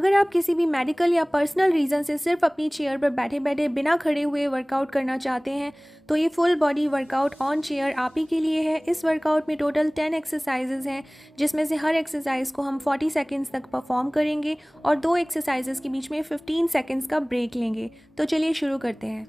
अगर आप किसी भी मेडिकल या पर्सनल रीज़न से सिर्फ़ अपनी चेयर पर बैठे बैठे बिना खड़े हुए वर्कआउट करना चाहते हैं तो ये full body workout on chair आप ही के लिए है। इस वर्कआउट में टोटल टेन एक्सरसाइजेज हैं, जिसमें से हर एक्सरसाइज को हम फोर्टी सेकेंड्स तक परफॉर्म करेंगे और दो एक्सरसाइजेज के बीच में फिफ्टीन सेकेंड्स का ब्रेक लेंगे। तो चलिए शुरू करते हैं।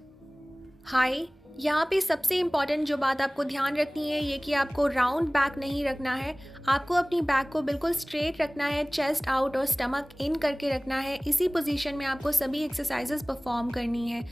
हाई यहाँ पे सबसे इंपॉर्टेंट जो बात आपको ध्यान रखनी है, ये कि आपको राउंड बैक नहीं रखना है। आपको अपनी बैक को बिल्कुल स्ट्रेट रखना है चेस्ट आउट और स्टमक इन करके रखना है। इसी पोजीशन में आपको सभी एक्सरसाइजेस परफॉर्म करनी है।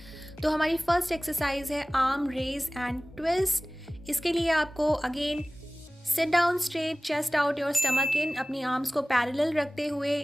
तो हमारी फ़र्स्ट एक्सरसाइज है आर्म रेज एंड ट्विस्ट इसके लिए आपको again sit down straight chest out और स्टमक इन अपनी आर्म्स को पैरेलल रखते हुए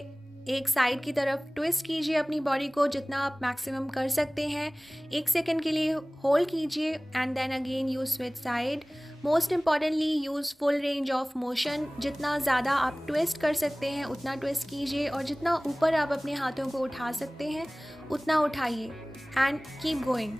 एक साइड की तरफ़ ट्विस्ट कीजिए अपनी बॉडी को जितना आप मैक्सिमम कर सकते हैं। एक सेकेंड के लिए होल्ड कीजिए and then again use switch side most importantly use full range of motion जितना ज़्यादा आप ट्विस्ट कर सकते हैं, उतना ट्विस्ट कीजिए और जितना ऊपर आप अपने हाथों को उठा सकते हैं, उतना उठाइए। एंड कीप गोइंग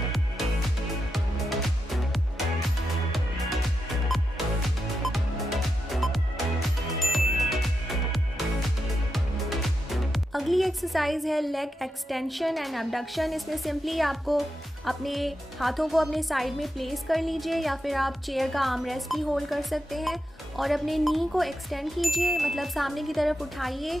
एक्सरसाइज है लेग एक्सटेंशन एंड अबडक्शन इसमें सिंपली आपको अपने हाथों को अपने साइड में प्लेस कर लीजिए या फिर आप चेयर का आर्म रेस्ट भी होल्ड कर सकते हैं और अपने नी को एक्सटेंड कीजिए मतलब सामने की तरफ़ उठाइए।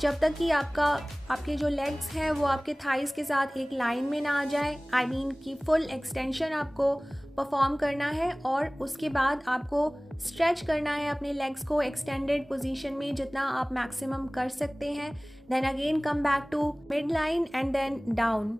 जब तक कि आपका, आपके जो लेग्स हैं, वो आपके थाइस के साथ एक लाइन में ना आ जाए। आई मीन कि फुल एक्सटेंशन आपको परफॉर्म करना है और उसके बाद आपको स्ट्रेच करना है अपने लेग्स को एक्सटेंडेड पोजीशन में जितना आप मैक्सिमम कर सकते हैं. Then again come back to mid line and then down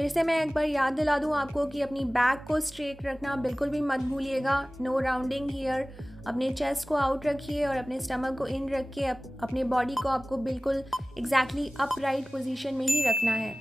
फिर से मैं एक बार याद दिला दूँ आपको कि अपनी बैक को स्ट्रेट रखना बिल्कुल भी मत भूलिएगा। नो राउंडिंग हियर अपने चेस्ट को आउट रखिए और अपने स्टमक को इन रख के अप, अपने बॉडी को आपको बिल्कुल एग्जैक्टली अपराइट पोजिशन में ही रखना है।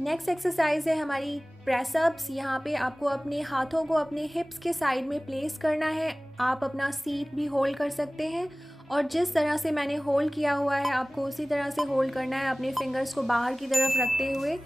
नेक्स्ट एक्सरसाइज है हमारी प्रेसअप्स यहाँ पे आपको अपने हाथों को अपने हिप्स के साइड में प्लेस करना है। आप अपना सीट भी होल्ड कर सकते हैं। और जिस तरह से मैंने होल्ड किया हुआ है आपको उसी तरह से होल्ड करना है। अपने फिंगर्स को बाहर की तरफ़ रखते हुए।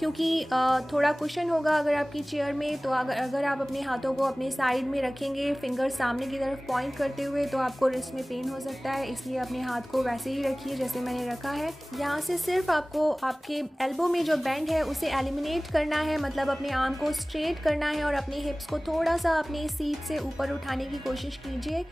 क्योंकि थोड़ा कुशन होगा अगर आपकी चेयर में तो अगर अगर आप अपने हाथों को अपने साइड में रखेंगे फिंगर सामने की तरफ़ पॉइंट करते हुए तो आपको रिस्ट में पेन हो सकता है, इसलिए अपने हाथ को वैसे ही रखिए जैसे मैंने रखा है। यहाँ से सिर्फ़ आपको, आपके एल्बो में जो बैंड है, उसे एलिमिनेट करना है मतलब अपने आर्म को स्ट्रेट करना है और अपने हिप्स को थोड़ा सा अपनी सीट से ऊपर उठाने की कोशिश कीजिए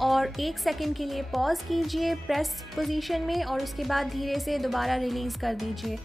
और एक सेकेंड के लिए पॉज कीजिए प्रेस पोजिशन में और उसके बाद धीरे से दोबारा रिलीज़ कर दीजिए।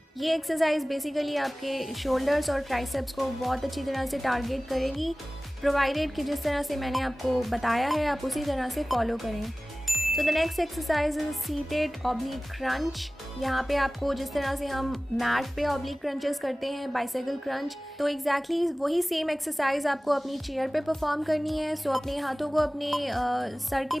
ये एक्सरसाइज बेसिकली आपके शोल्डर्स और ट्राइसेप्स को बहुत अच्छी तरह से टारगेट करेगी। प्रोवाइडेड कि जिस तरह से मैंने आपको बताया है आप उसी तरह से फॉलो करें। So the next exercise is seated oblique crunch यहाँ पे आपको जिस तरह से हम मैट पे ऑब्लिक क्रंचेस करते हैं बाइसाइकिल क्रंच तो एग्जैक्टली exactly वही सेम एक्सरसाइज आपको अपनी चेयर पे परफॉर्म करनी है। सो so अपने हाथों को अपने आ, सर के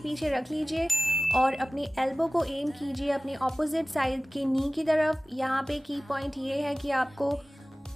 पीछे रख लीजिए। और अपने एल्बो को एम कीजिए अपने ऑपोजिट साइड के नी की तरफ़। यहाँ पे की पॉइंट ये है कि आपको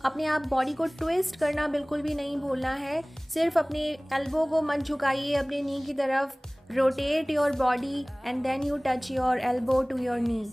अपने आप बॉडी को ट्विस्ट करना बिल्कुल भी नहीं भूलना है। सिर्फ़ अपने एल्बो को मत झुकाइए अपने नी की तरफ़। Rotate your body and then you touch your elbow to your knee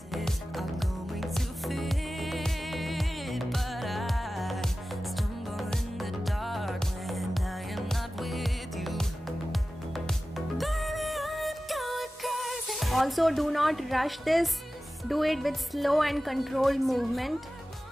Also, do not rush this. Do it with slow and controlled movement.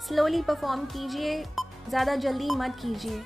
Slowly perform कीजिए ज़्यादा जल्दी मत कीजिए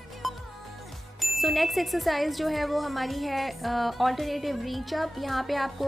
सो नेक्स्ट एक्सरसाइज जो है वो हमारी है ऑल्टरनेटिव रीच अप यहाँ पे आपको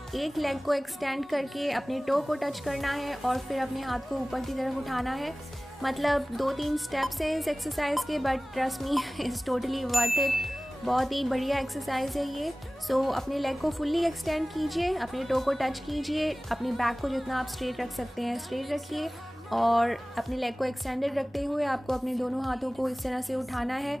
एक लेग को एक्सटेंड करके अपने टो को टच करना है और फिर अपने हाथ को ऊपर की तरफ़ उठाना है मतलब दो तीन स्टेप्स हैं इस एक्सरसाइज के but trust me is totally worth it बहुत ही बढ़िया एक्सरसाइज है ये। सो so, अपने लेग को फुल्ली एक्सटेंड कीजिए अपने टो को टच कीजिए अपनी बैक को जितना आप स्ट्रेट रख सकते हैं स्ट्रेट रखिए। और अपने लेग को एक्सटेंडेड रखते हुए आपको अपने दोनों हाथों को इस तरह से उठाना है।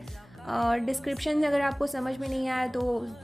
और डिस्क्रिप्शन अगर आपको समझ में नहीं आया तो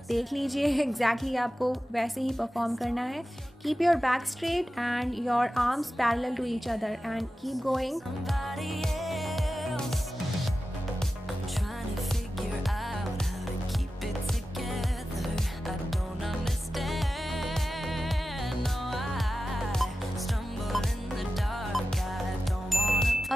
देख लीजिए एग्जैक्टली exactly आपको वैसे ही परफॉर्म करना है। Keep your back straight and your arms parallel to each other and keep going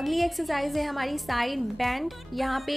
अगली एक्सरसाइज है हमारी साइड बैंड यहाँ पे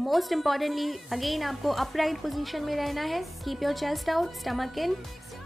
मोस्ट इम्पॉर्टेंटली अगेन आपको अपराइट पोजीशन में रहना है। Keep your chest out stomach in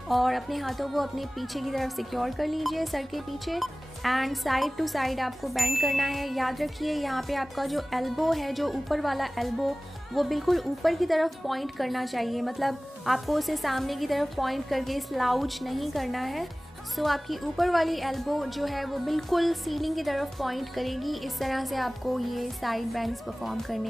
और अपने हाथों को अपने पीछे की तरफ़ सिक्योर कर लीजिए, सर के पीछे। एंड साइड टू साइड आपको बैंड करना है। याद रखिए, यहाँ पे आपका जो एल्बो है, जो ऊपर वाला एल्बो वो बिल्कुल ऊपर की तरफ़ पॉइंट करना चाहिए। मतलब आपको उसे सामने की तरफ़ पॉइंट करके स्लाउज नहीं करना है। सो so, आपकी ऊपर वाली एल्बो जो है वो बिल्कुल सीलिंग की तरफ़ पॉइंट करेगी। इस तरह से आपको ये साइड बैंड्स परफॉर्म करने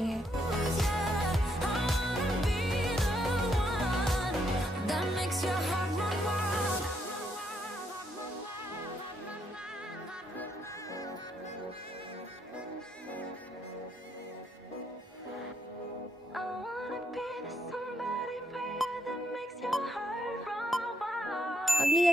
हैं।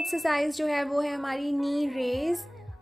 एक्सरसाइज जो है वो है हमारी नी रेज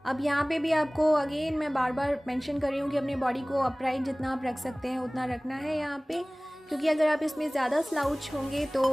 अब यहाँ पे भी आपको अगेन मैं बार बार मेंशन कर रही हूँ कि अपनी बॉडी को अपराइट जितना आप रख सकते हैं उतना रखना है यहाँ पे. क्योंकि अगर आप इसमें ज़्यादा स्लाउच होंगे तो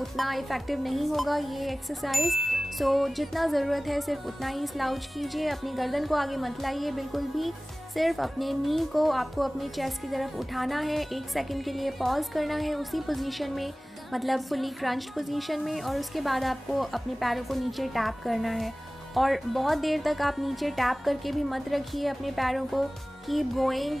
उतना इफ़ेक्टिव नहीं होगा ये एक्सरसाइज सो so, जितना ज़रूरत है सिर्फ़ उतना ही स्लाउच कीजिए अपनी गर्दन को आगे मत लाइए बिल्कुल भी. सिर्फ़ अपने नी को आपको अपनी चेस्ट की तरफ़ उठाना है एक सेकंड के लिए पॉज करना है उसी पोजीशन में. मतलब फुली क्रंच्ड पोजीशन में और उसके बाद आपको अपने पैरों को नीचे टैप करना है। और बहुत देर तक आप नीचे टैप करके भी मत रखिए अपने पैरों को। कीप गोइंग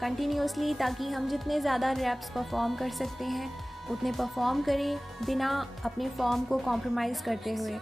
कंटिन्यूसली ताकि हम जितने ज़्यादा रैप्स परफॉर्म कर सकते हैं उतने परफॉर्म करें बिना अपने फॉर्म को कॉम्प्रोमाइज़ करते हुए।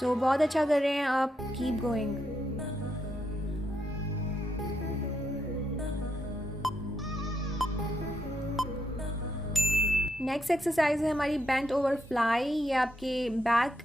सो so, बहुत अच्छा कर रहे हैं आप। कीप गोइंग नेक्स्ट एक्सरसाइज है हमारी बेंट ओवर फ्लाई ये आपके बैक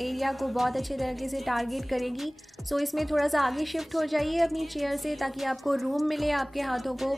एरिया को बहुत अच्छे तरीके से टारगेट करेगी. सो so, इसमें थोड़ा सा आगे शिफ्ट हो जाइए अपनी चेयर से ताकि आपको रूम मिले आपके हाथों को.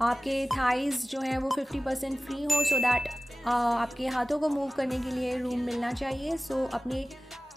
आपके थाइज़ जो हैं वो 50 परसेंट फ्री हो सो so दैट आपके हाथों को मूव करने के लिए रूम मिलना चाहिए. सो so, अपने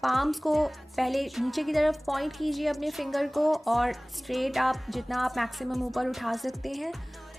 पाम्स को पहले नीचे की तरफ़ पॉइंट कीजिए अपने फिंगर को और स्ट्रेट आप जितना आप मैक्सिमम ऊपर उठा सकते हैं.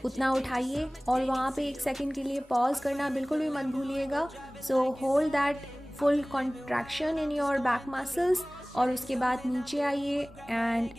उतना उठाइए और वहाँ पे एक सेकंड के लिए पॉज करना बिल्कुल भी मत भूलिएगा। So hold that full contraction in your back muscles और उसके बाद नीचे आइए एंड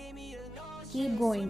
कीप गोइंग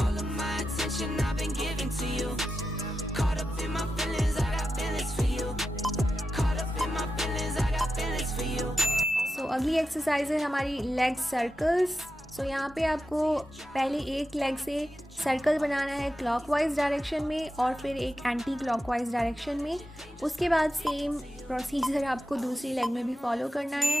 अगली एक्सरसाइज है हमारी लेग सर्कल्स सो so, यहाँ पे आपको पहले एक लेग से सर्कल बनाना है क्लॉकवाइज डायरेक्शन में और फिर एक एंटी क्लॉकवाइज डायरेक्शन में. उसके बाद सेम प्रोसीजर आपको दूसरी लेग में भी फॉलो करना है.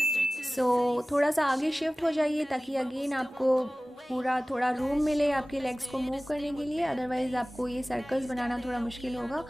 सो so, थोड़ा सा आगे शिफ्ट हो जाइए ताकि अगेन आपको पूरा थोड़ा रूम मिले आपके लेग्स को मूव करने के लिए. अदरवाइज़ आपको ये सर्कल्स बनाना थोड़ा मुश्किल होगा.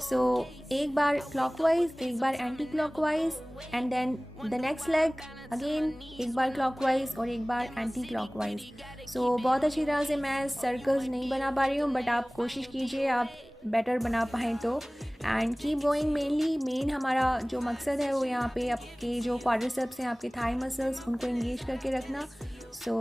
So, एक बार क्लॉकवाइज एक बार anti clockwise and then the next leg again एक बार क्लॉकवाइज और एक बार एंटी क्लॉकवाइज सो बहुत अच्छी तरह से मैं सर्कल्स नहीं बना पा रही हूँ बट आप कोशिश कीजिए आप बेटर बना पाएँ तो. And keep going mainly main हमारा जो मकसद है वो यहाँ पे आपके जो क्वाड्रिसेप्स हैं आपके थाई मसल्स उनको इंगेज करके रखना. So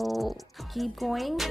keep going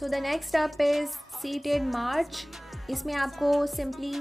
so the next step is seated march इसमें आपको सिंपली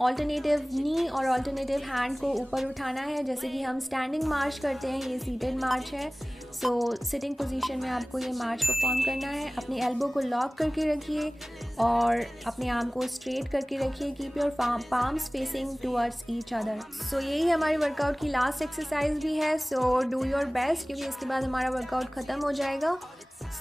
ऑल्टरनेटिव नी और ऑल्टरनेटिव हैंड को ऊपर उठाना है। जैसे कि हम स्टैंडिंग मार्च करते हैं, ये सीटेड मार्च है। सो सिटिंग पोजीशन में आपको ये मार्च परफॉर्म करना है। अपने एल्बो को लॉक करके रखिए और अपने आर्म को स्ट्रेट करके रखिए। Keep your palms facing towards each other so यही हमारी वर्कआउट की लास्ट एक्सरसाइज भी है। सो डू योर बेस्ट क्योंकि इसके बाद हमारा वर्कआउट ख़त्म हो जाएगा।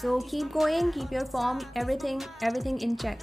So keep going keep your form everything everything in check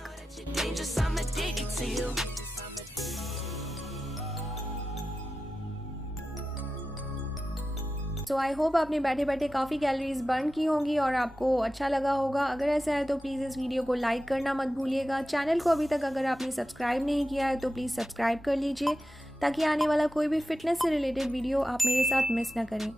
so I hope आपने बैठे बैठे काफ़ी कैलोरीज बर्न की होंगी और आपको अच्छा लगा होगा। अगर ऐसा है तो प्लीज़ इस वीडियो को लाइक करना मत भूलिएगा। चैनल को अभी तक अगर आपने सब्सक्राइब नहीं किया है तो प्लीज़ सब्सक्राइब कर लीजिए, ताकि आने वाला कोई भी फिटनेस से रिलेटेड वीडियो आप मेरे साथ मिस ना करें।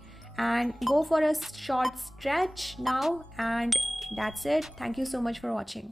And go for a short stretch now and that's it thank you so much for watching